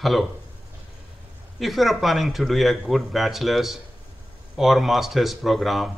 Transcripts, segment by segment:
Hello. If you are planning to do a good bachelor's or master's program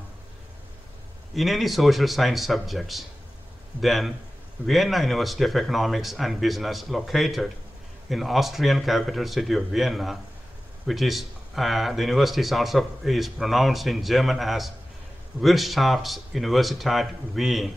in any social science subjects, then Vienna University of Economics and Business, located in Austrian capital city of Vienna, which is uh, the university is also is pronounced in German as Wirtschaftsuniversität Wien,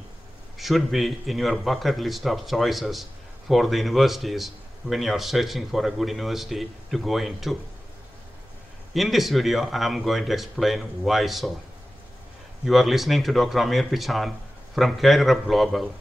should be in your bucket list of choices for the universities when you are searching for a good university to go into. In this video, I am going to explain why so. You are listening to Dr. Amir Pichan from Career Up Global.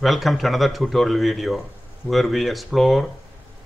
Welcome to another tutorial video where we explore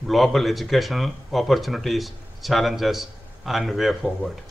global educational opportunities, challenges, and way forward.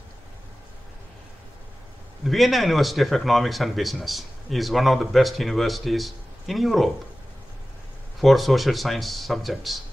The Vienna University of Economics and Business is one of the best universities in Europe for social science subjects.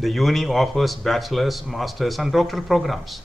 The uni offers bachelor's, master's, and doctoral programs.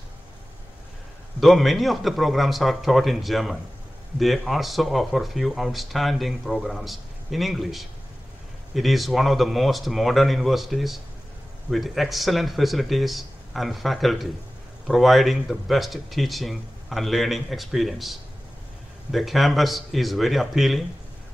Though many of the programs are taught in German, they also offer few outstanding programs in English. It is one of the most modern universities with excellent facilities and faculty providing the best teaching and learning experience. The campus is very appealing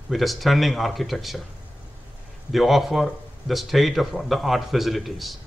with a stunning architecture. They offer the state of the art facilities.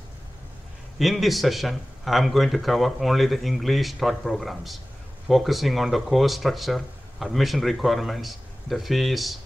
In this session, I am going to cover only the English taught programs, focusing on the course structure, admission requirements, the fees,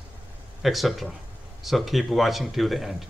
etc. So keep watching till the end.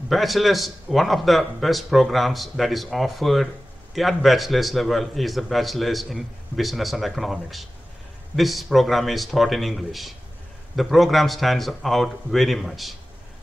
Bachelor's, one of the best programs that is offered at bachelor's level is the bachelor's in business and economics. This program is taught in English. The program stands out very much.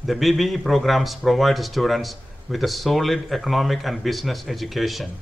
The BBE programs provide students with a solid economic and business education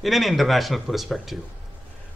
in an international perspective.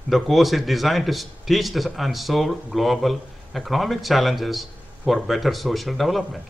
The course is designed to teach and solve global economic challenges for better social development.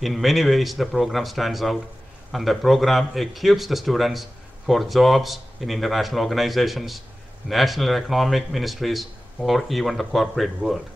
In many ways, the program stands out and the program equips the students for jobs in international organizations, national economic ministries, or even the corporate world.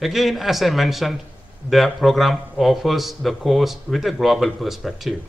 Again, as I mentioned, the program offers the course with a global perspective,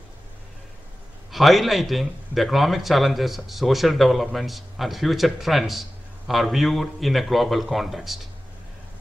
highlighting the economic challenges, social developments, and future trends are viewed in a global context.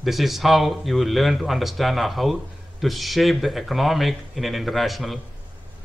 This is how you learn to understand how to shape the economic in an international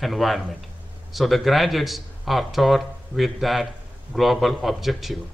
environment. So the graduates are taught with that global objective.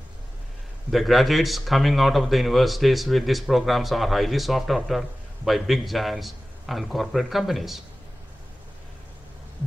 The graduates coming out of the universities with these programs are highly sought after by big giants and corporate companies.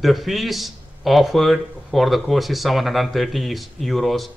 The fees offered for the course is 730 euros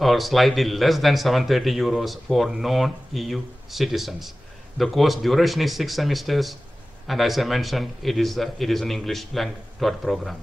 or slightly less than 730 euros for non-EU citizens. The course duration is six semesters and as I mentioned, it is, the, it is an English language taught program.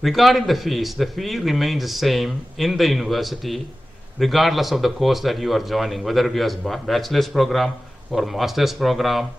Regarding the fees, the fee remains the same in the university regardless of the course that you are joining, whether it as bachelor's program or master's program.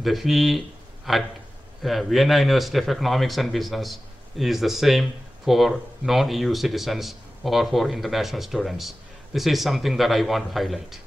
The fee at uh, Vienna University of Economics and Business is the same for non-EU citizens or for international students. This is something that I want to highlight.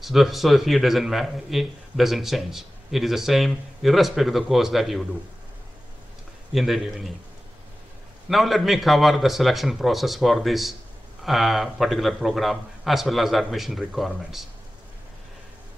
So the, so the fee doesn't, it doesn't change. It is the same irrespective of the course that you do in the uni. Now let me cover the selection process for this uh, particular program as well as the admission requirements.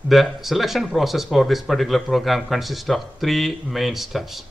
The selection process for this particular program consists of three main steps.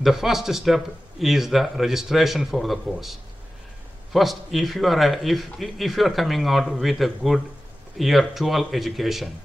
The first step is the registration for the course. First, if you are a, if if you are coming out with a good year 12 education,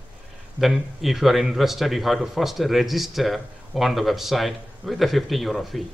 then if you are interested, you have to first register on the website with a 50 euro fee.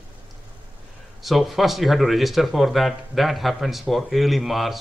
So first you have to register for that. That happens for early March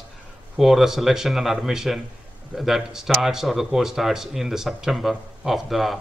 for the selection and admission that starts or the course starts in the September of the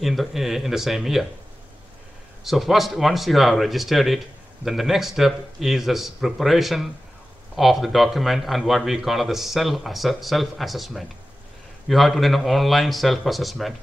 in the eh, in the same year. So first once you have registered it, then the next step is the preparation of the document and what we call the self self assessment. You have to do an online self assessment,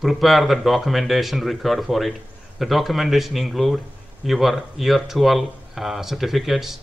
prepare the documentation required for it. The documentation include your year 12 uh, certificates,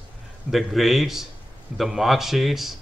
the grades, the mark sheets,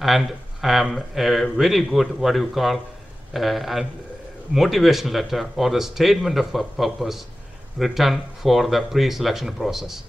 and um, a very good what do you call uh, motivation letter or the statement of purpose written for the pre-selection process.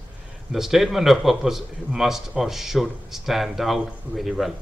The statement of purpose must or should stand out very well.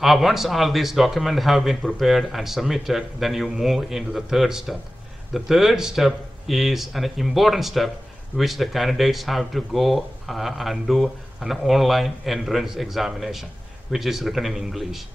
Uh, once all these documents have been prepared and submitted, then you move into the third step. The third step is an important step which the candidates have to go uh, and do an online entrance examination, which is written in English.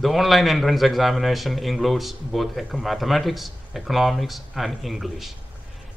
The online entrance examination includes both mathematics, economics, and English.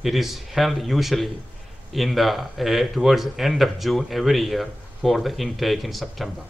It is held usually in the uh, towards the end of June every year for the intake in September.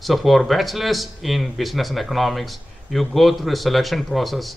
So for bachelors in business and economics, you go through a selection process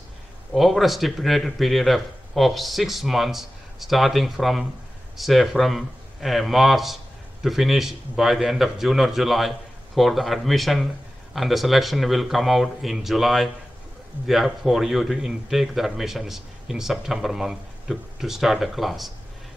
over a stipulated period of, of six months, starting from say from uh, March to finish by the end of June or July for the admission and the selection will come out in July there for you to intake the admissions in September month to, to start the class.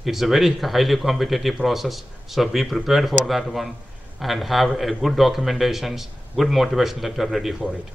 It's a very highly competitive process, so be prepared for that one and have a good documentations, good motivation letter ready for it.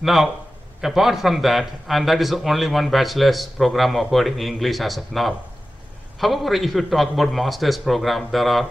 Now, apart from that, and that is the only one bachelor's program offered in English as of now. However, if you talk about master's program, there are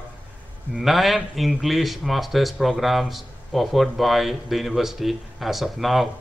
nine English master's programs offered by the university as of now.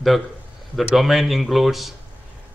The, the domain includes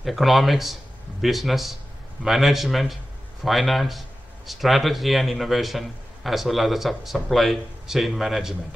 economics, business, management, finance, strategy and innovation, as well as the supply chain management.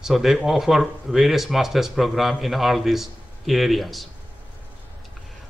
So they offer various master's program in all these areas.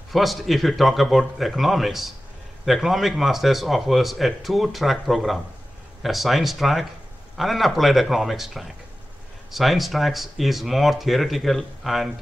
First, if you talk about economics, the economic masters offers a two-track program, a science track and an applied economics track. Science tracks is more theoretical and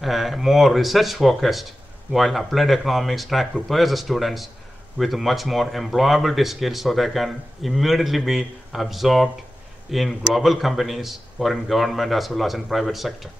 uh, more research focused, while applied economics track prepares the students with much more employability skills so they can immediately be absorbed in global companies or in government as well as in private sector.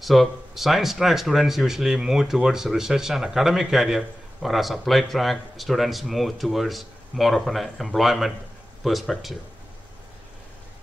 So science track students usually move towards research and academic career, whereas applied track students move towards more of an employment perspective.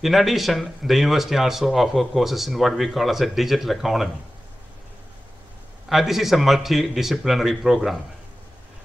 In addition, the university also offers courses in what we call as a digital economy. And this is a multidisciplinary program.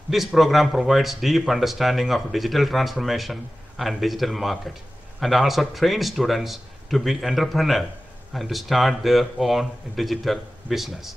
This program provides deep understanding of digital transformation and digital market and also train students to be entrepreneur and to start their own digital business.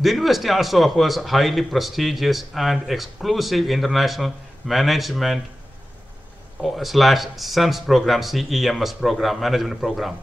The university also offers highly prestigious and exclusive international management uh, slash CEMS program, CEMS program, management program.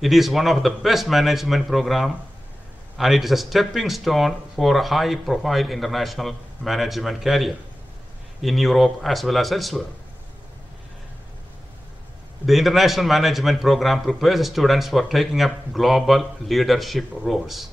It is one of the best management program and it is a stepping stone for a high profile international management career in Europe as well as elsewhere. The International Management Program prepares students for taking up global leadership roles.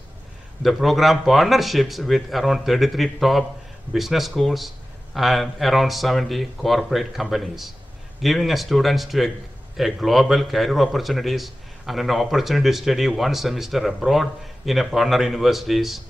The program partnerships with around 33 top business schools and around 70 corporate companies, giving students to a, a global career opportunities and an opportunity to study one semester abroad in a partner universities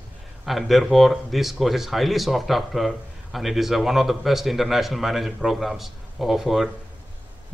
and therefore this course is highly sought after and it is uh, one of the best international management programs offered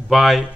by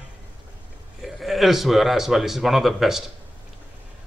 elsewhere as well. This is one of the best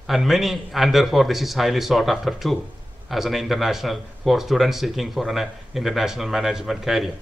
and many and therefore this is highly sought after too as an international for students seeking for an uh, international management career.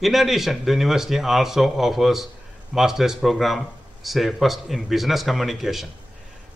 In addition, the university also offers master's program say first in business communication.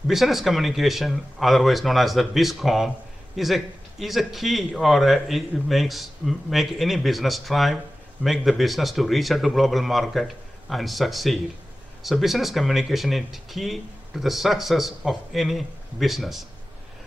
Business communication, otherwise known as the BizCom, is a is a key or a, it makes make any business thrive, make the business to reach out to global market and succeed. So business communication is key to the success of any business.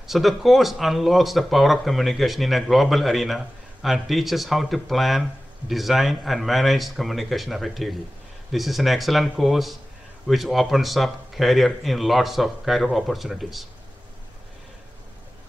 So the course unlocks the power of communication in a global arena and teaches how to plan, design and manage communication effectively. This is an excellent course which opens up career in lots of career opportunities.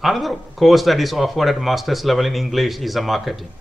Another course that is offered at master's level in English is a marketing.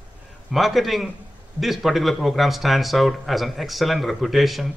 Marketing, this particular program stands out as an excellent reputation,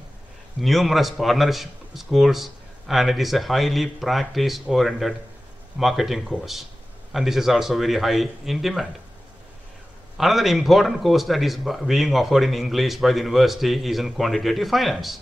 numerous partnership schools, and it is a highly practice-oriented marketing course. And this is also very high in demand. Another important course that is being offered in English by the university is in quantitative finance.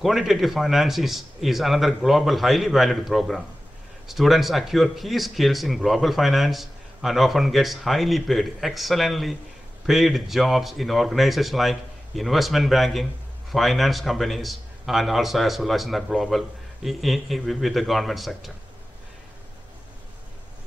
Quantitative finance is, is another global highly valued program. Students acquire key skills in global finance and often gets highly paid, excellently paid jobs in organizations like investment banking, finance companies, and also as well as in the global i- i- with the government sector.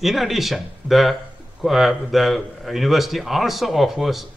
In addition, the uh, the university also offers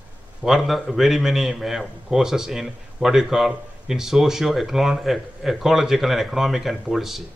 further very many uh, courses in what we call in socio ecological and economic and policy,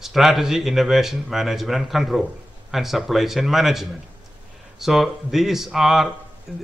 strategy, innovation, management and control, and supply chain management. So these are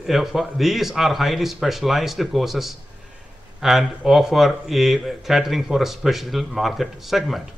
uh, these are highly specialized courses and offer a catering for a special market segment.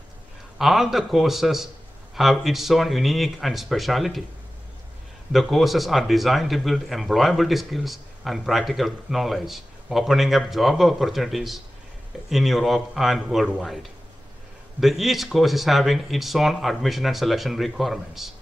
All the courses have its own unique and speciality. The courses are designed to build employability skills and practical knowledge, opening up job opportunities in Europe and worldwide. The each course is having its own admission and selection requirements.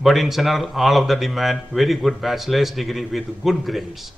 But in general, all of the demand very good bachelor's degree with good grades,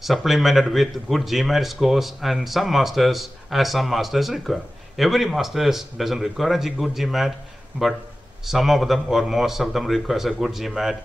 supplemented with good GMAT scores and some masters as some masters require. Every masters doesn't require a good GMAT, but some of them or most of them requires a good GMAT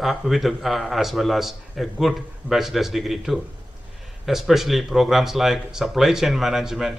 uh, with uh, as well as a good bachelor's degree too. Especially programs like supply chain management,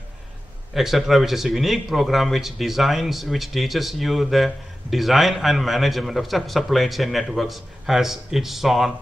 etc., which is a unique program which designs, which teaches you the design and management of supply chain networks, has its own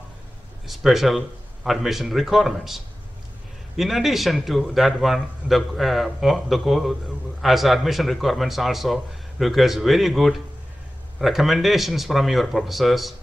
special admission requirements. In addition to that one, the uh, the as admission requirements also requires very good recommendations from your professors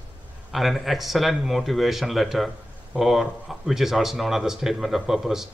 and an excellent motivation letter, or which is also known as the statement of purpose,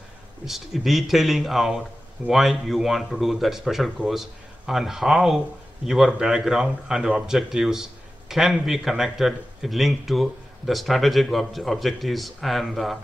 detailing out why you want to do that special course and how your background and objectives can be connected, linked to the strategic ob- objectives and, uh,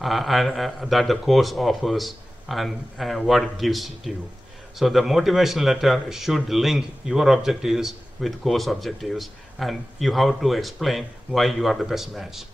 uh, and uh, that the course offers and uh, what it gives to you. So the motivation letter should link your objectives with course objectives, and you have to explain why you are the best match.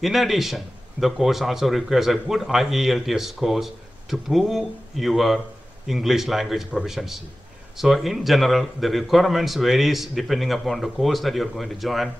In addition, the course also requires a good IELTS course to prove your English language proficiency. So in general, the requirements varies depending upon the course that you're going to join,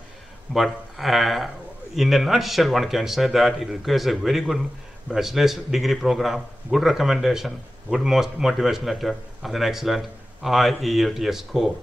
but uh, in a nutshell, one can say that it requires a very good bachelor's degree program, good recommendation, good most motivation letter, and an excellent IELTS score.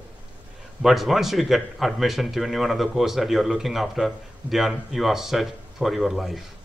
But once you get admission to any one of the course that you are looking after, then you are set for your life.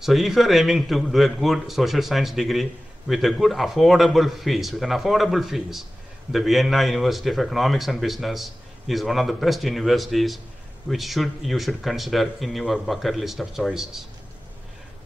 So if you are aiming to do a good social science degree with a good affordable fees, with an affordable fees, the Vienna University of Economics and Business is one of the best universities which should you should consider in your bucket list of choices.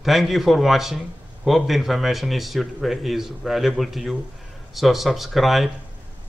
Thank you for watching. Hope the information is, is valuable to you. So subscribe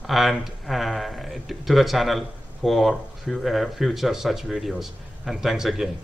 and uh, to the channel for fu- uh, future such videos. And thanks again.